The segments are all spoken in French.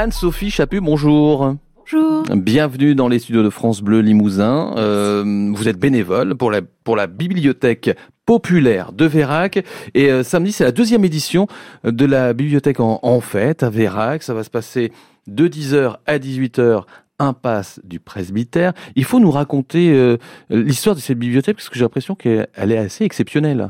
Anne-Sophie Chaput, bonjour. Bonjour. Bienvenue dans les studios de France Bleu Limousin. Euh, vous êtes bénévole pour la, pour la bibliothèque populaire de Vérac. Et euh, samedi, c'est la deuxième édition de la bibliothèque en, en fête à Vérac. Ça va se passer de 10h à 18h impasse du presbytère. Il faut nous raconter euh, l'histoire de cette bibliothèque parce que j'ai l'impression qu'elle est assez exceptionnelle.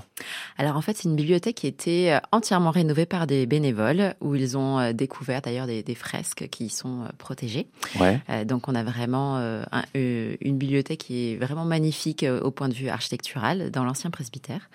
Alors en fait, c'est une bibliothèque qui a été euh, entièrement rénovée par des bénévoles où ils ont euh, découvert d'ailleurs des, des, fresques qui sont protégées. Ouais. donc on a vraiment un, une bibliothèque qui est vraiment magnifique au point de vue architectural dans l'ancien presbytère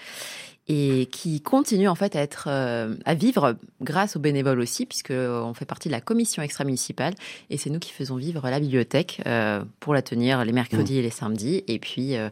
et qui continue en fait à être euh, à vivre grâce aux bénévoles aussi puisque on fait partie de la commission extra-municipale et c'est nous qui faisons vivre la bibliothèque euh, pour la tenir les mercredis mmh. et les samedis et puis euh,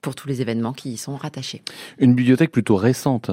pour tous les événements qui y sont rattachés. Une bibliothèque plutôt récente.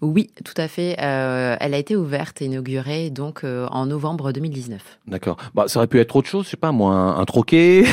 Oui, tout à fait. Euh, elle a été ouverte et inaugurée donc euh, en novembre 2019. D'accord. Bah, ça aurait pu être autre chose, je sais pas moi, un, un troquet,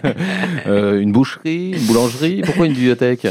euh, une boucherie, une boulangerie. Pourquoi une bibliothèque?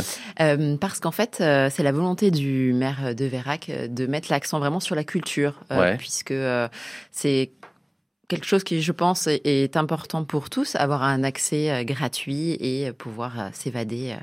Parce qu'en fait, c'est la volonté du maire de Vérac de mettre l'accent vraiment sur la culture, ouais. puisque c'est quelque chose qui, je pense, est important pour tous, avoir un accès gratuit et pouvoir s'évader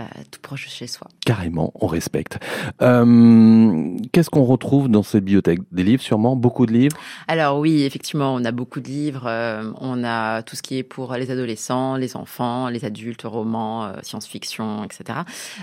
euh, tout proche de chez soi. Carrément, on respecte. Euh, Qu'est-ce qu'on retrouve dans cette bibliothèque? Des livres sûrement? Beaucoup de livres? Alors oui, effectivement, on a beaucoup de livres. Euh, on a tout ce qui est pour les adolescents, les enfants, les adultes, romans, euh, science-fiction, etc.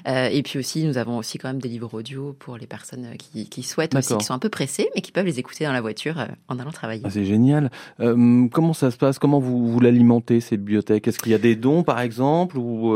Euh, et puis aussi, nous avons aussi quand même des livres audio pour les personnes qui, qui souhaitent aussi, qui sont un peu pressées, mais qui peuvent les écouter dans la voiture euh, en allant travailler. Ah, C'est génial. comment ça se passe? Comment vous, vous l'alimentez, cette bibliothèque? Est-ce qu'il y a des dons, par exemple ou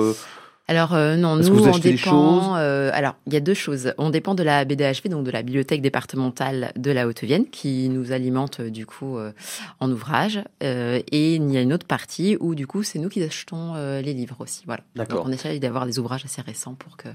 alors euh, non, nous on dépend. Euh, alors il y a deux choses. On dépend de la BDHV, donc de la bibliothèque départementale de la Haute-Vienne, qui nous alimente euh, du coup euh, en ouvrage. Euh, et il y a une autre partie où du coup c'est nous qui achetons les livres aussi. Voilà. D'accord. Donc on essaye d'avoir des ouvrages assez récents pour que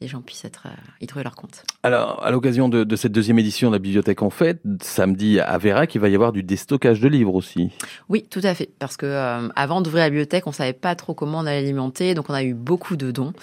les gens puissent être, euh, y trouver leur compte. Alors, à l'occasion de, de, cette deuxième édition de la bibliothèque en fait, samedi à Vérac, il va y avoir du déstockage de livres aussi. Oui, tout à fait. Parce que euh, avant d'ouvrir la bibliothèque, on savait pas trop comment on allait alimenter, donc on a eu beaucoup de dons,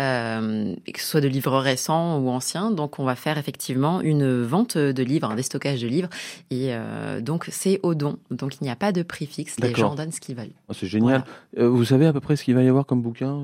euh, que ce soit de livres récents ou anciens. Donc, on va faire effectivement une vente de livres, un déstockage de livres, et donc c'est au don. Donc, il n'y a pas de prix fixe. Les gens donnent ce qu'ils veulent. Oh, c'est génial. Voilà. vous savez à peu près ce qu'il va y avoir comme bouquin?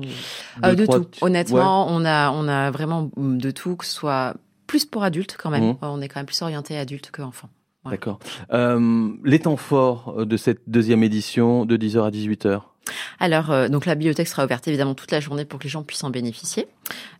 De, de tout. Honnêtement, ouais. on a on a a vraiment de tout, que ce soit plus pour adultes quand même. Mmh. On est quand même plus orienté adulte que enfant. Ouais. D'accord. Euh, les temps forts de cette deuxième édition de 10h à 18h alors, euh, donc la bibliothèque sera ouverte évidemment toute la journée pour que les gens puissent en bénéficier,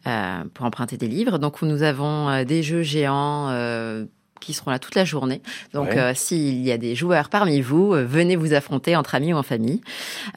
euh, pour emprunter des livres. Donc, nous avons euh, des jeux géants euh, qui seront là toute la journée. Donc, ouais. euh, s'il y a des joueurs parmi vous, euh, venez vous affronter entre amis ou en famille.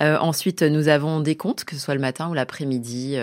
Euh, ensuite, nous avons des comptes, que ce soit le matin ou l'après-midi,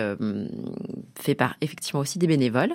fait par effectivement aussi des bénévoles.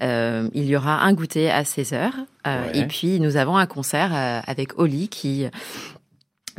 Il y aura un goûter à 16 heures. Ouais. Et puis, nous avons un concert avec Oli qui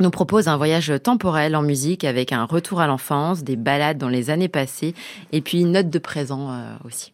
nous propose un voyage temporel en musique avec un retour à l'enfance, des balades dans les années passées et puis une note de présent aussi.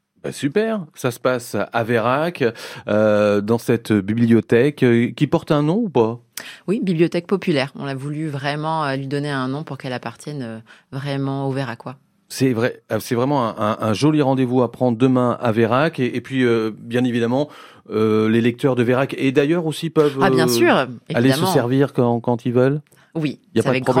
Bah super, ça se passe à Vérac, euh, dans cette bibliothèque euh, qui porte un nom ou pas? Oui, bibliothèque populaire. On a voulu vraiment euh, lui donner un nom pour qu'elle appartienne euh, vraiment au Véracois. C'est vrai, c'est vraiment un, un, un joli rendez-vous à prendre demain à Vérac et, et puis euh, bien évidemment euh, les lecteurs de Vérac et d'ailleurs aussi peuvent ah, bien sûr, aller se servir quand, quand ils veulent? Oui, c'est avec grand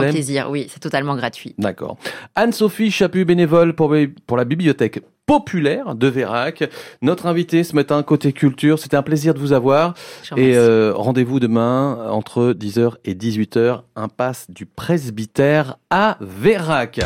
plaisir. Oui, c'est totalement gratuit. D'accord. Anne-Sophie Chaput, bénévole pour, pour la bibliothèque populaire de Vérac. Notre invité ce matin côté culture, c'était un plaisir de vous avoir. Et euh, rendez-vous demain entre 10h et 18h, impasse du presbytère à Vérac.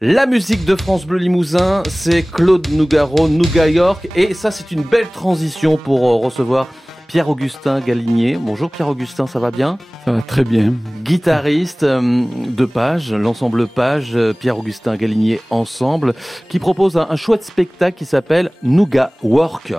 La musique de France Bleu Limousin, c'est Claude Nougaro, Nouga York. Et ça, c'est une belle transition pour euh, recevoir Pierre-Augustin Galinier. Bonjour Pierre-Augustin, ça va bien? Ça va très bien. Guitariste euh, de Page, l'ensemble Page, euh, Pierre-Augustin Galinier ensemble, qui propose un, un chouette spectacle qui s'appelle Nougat Work.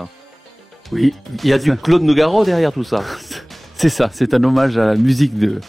Oui. Il y a du Claude Nougaro derrière tout ça. C'est ça, c'est un hommage à la musique de,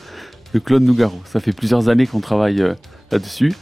de Claude Nougaro. Ça fait plusieurs années qu'on travaille euh, là-dessus.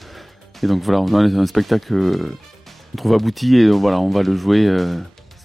Et donc voilà, on a un spectacle qu'on trouve abouti et voilà, on va le jouer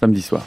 samedi soir.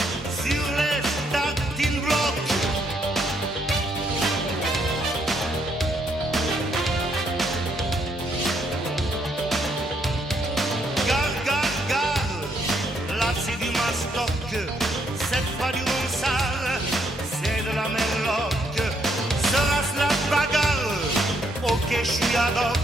je suis à doc,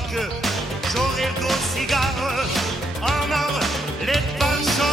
j'aurai le gros cigare, en or, les panchocards,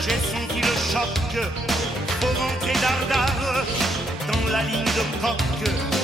j'ai senti le choc, Faut rentrer dardard dans la ligne de coque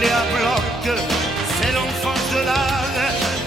C'est l'enfance de l'art,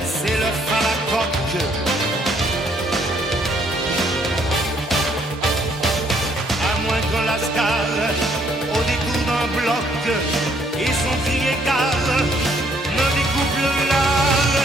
c'est le à. À moins que la star, au détour d'un bloc, et son cri égal, me découpe lard.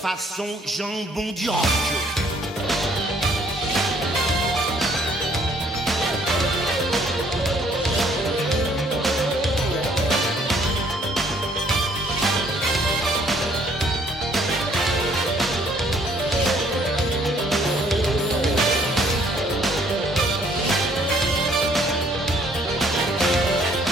Façon jambon du rock.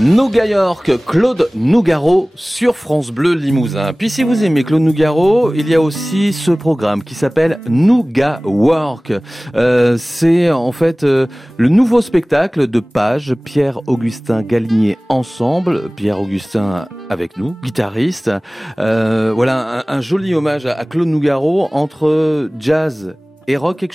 Nouga York, Claude Nougaro sur France Bleu Limousin. Puis si vous aimez Claude Nougaro, il y a aussi ce programme qui s'appelle Nouga Work. Euh, c'est en fait euh, le nouveau spectacle de Page, Pierre-Augustin Galinier ensemble, Pierre-Augustin avec nous, guitariste. Euh, voilà un, joli hommage à Claude Nougaro entre jazz et rock, quelque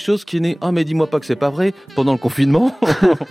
chose qui est né. Ah, mais dis-moi pas que c'est pas vrai pendant le confinement.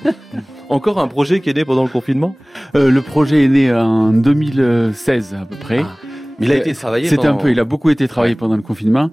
Encore un projet qui est né pendant le confinement? Euh, Le projet est né en 2016 à peu près. Ah, mais il a été travaillé. C'était un peu. Il a beaucoup été travaillé pendant le confinement.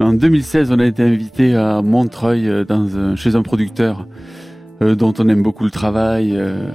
En 2016, on a été invité à Montreuil euh, dans un, chez un producteur euh, dont on aime beaucoup le travail euh,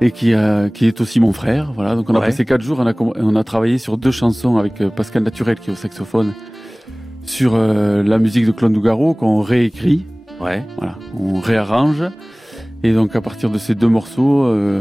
et qui, a, qui est aussi mon frère. Voilà. Donc on a ouais. passé quatre jours. On a, on a travaillé sur deux chansons avec euh, Pascal Naturel qui est au saxophone sur euh, la musique de Claude Nougaro qu'on réécrit. Ouais. Voilà. On réarrange. Et donc à partir de ces deux morceaux, euh,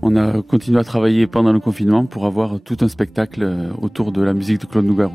on a continué à travailler pendant le confinement pour avoir tout un spectacle euh, autour de la musique de Claude Nougaro.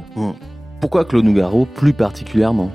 Pourquoi Claude Nougaro plus particulièrement?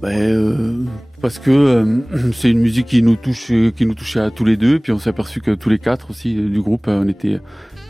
Ben, euh, Parce que euh, c'est une musique qui nous touche, qui nous touchait à tous les deux. Puis on s'est aperçu que tous les quatre aussi du groupe, on était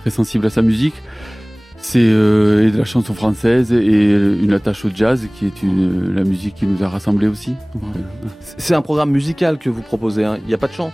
très sensibles à sa musique. C'est euh, de la chanson française et une attache au jazz qui est une, la musique qui nous a rassemblés aussi. C'est un programme musical que vous proposez, hein. il n'y a pas de chant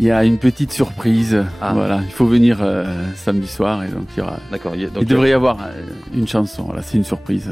il y a une petite surprise. Ah. Voilà, il faut venir euh, samedi soir et donc il y aura. D'accord. Il, il, devrait y avoir une chanson. Voilà, c'est une surprise.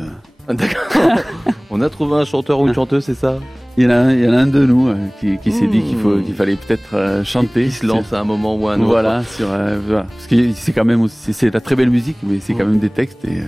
D'accord. On a trouvé un chanteur ou une chanteuse, c'est ça? Il y, en a un, il y en a un de nous euh, qui, qui s'est dit qu'il qu'il fallait peut-être euh, chanter. Qui se lance à un moment ou à un autre. Voilà, sur euh, voilà. parce que c'est quand même c'est la très belle musique, mais c'est mmh. quand même des textes et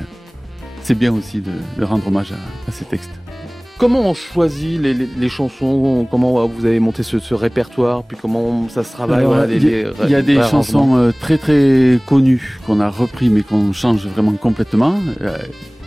c'est bien aussi de, de, rendre hommage à, à ces textes. Comment on choisit les, les, les, chansons Comment vous avez monté ce, ce, répertoire Puis comment ça se travaille voilà, Il y, y, a des chansons très très connues qu'on a repris mais qu'on change vraiment complètement.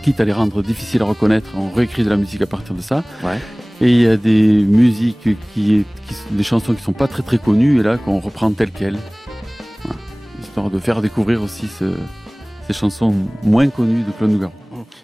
Quitte à les rendre difficiles à reconnaître, on réécrit de la musique à partir de ça. Ouais. Et il y a des musiques qui, qui des chansons qui sont pas très très connues et là qu'on reprend telles quelles, voilà. histoire de faire découvrir aussi ce, ces chansons moins connues de Claude Nougaro.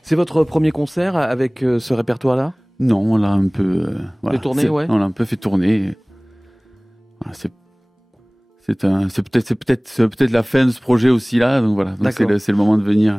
C'est votre premier concert avec euh, ce répertoire-là? Non, on l'a un peu. Euh, voilà. tourné, ouais. On l'a un peu fait tourner. Voilà, c'est c'est un, c'est peut-être, c'est peut-être, c'est peut-être la fin de ce projet aussi là. Donc voilà, donc c'est, le, c'est le moment de venir.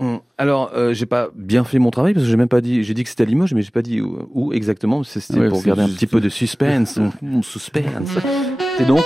Ouais. Mmh. Alors, euh, j'ai pas bien fait mon travail parce que j'ai même pas dit, j'ai dit que c'était à Limoges, mais j'ai pas dit où, où exactement. C'était ouais, pour garder un petit peu de suspense, mon suspense. C'est donc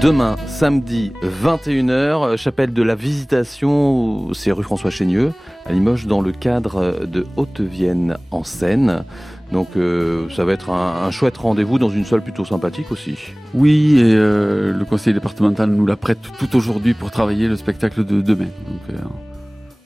demain, samedi, 21h, chapelle de la Visitation, c'est rue François Chénieux, à Limoges, dans le cadre de Haute-Vienne en Seine. Donc euh, ça va être un, chouette rendez-vous dans une salle plutôt sympathique aussi. Oui, et euh, le conseil départemental nous la prête tout aujourd'hui pour travailler le spectacle de demain. Donc euh,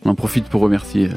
on en profite pour remercier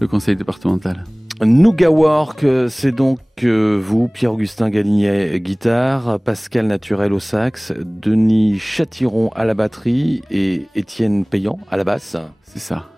le conseil départemental. Nouga Work, c'est donc euh, vous, Pierre-Augustin Galignet, guitare, Pascal Naturel au sax, Denis Châtiron à la batterie et Étienne Payan à la basse. C'est ça,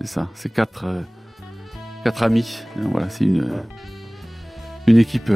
c'est ça, c'est quatre, euh, amis. Voilà, c'est une équipe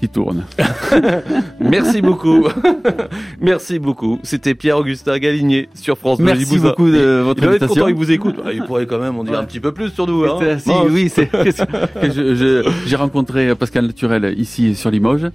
qui tourne. Merci beaucoup. Merci beaucoup. C'était Pierre-Augustin Galigné sur France Bleu Merci beaucoup de votre il invitation. Content, il vous écoute. Ah, il pourrait quand même en dire Ouais. un petit peu plus sur nous. Hein. Si, Non, oui, c'est que je- je- j'ai rencontré Pascal Naturel ici sur Limoges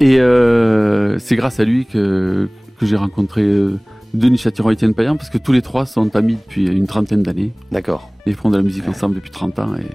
et euh, c'est grâce à lui que, que j'ai rencontré euh, Denis Châtiron et Étienne Payan parce que tous les trois sont amis depuis une trentaine d'années D'accord. et font de la musique ensemble depuis 30 ans et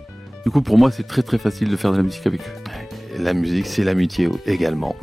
du coup pour moi c'est très très facile de faire de la musique avec eux. La musique, c'est l'amitié également.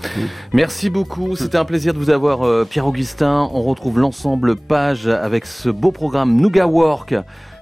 Merci beaucoup. C'était un plaisir de vous avoir, euh, Pierre-Augustin. On retrouve l'ensemble page avec ce beau programme Nougat Work.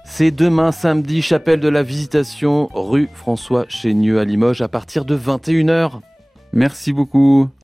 C'est demain samedi, chapelle de la Visitation, rue François Chénieux à Limoges, à partir de 21h. Merci beaucoup.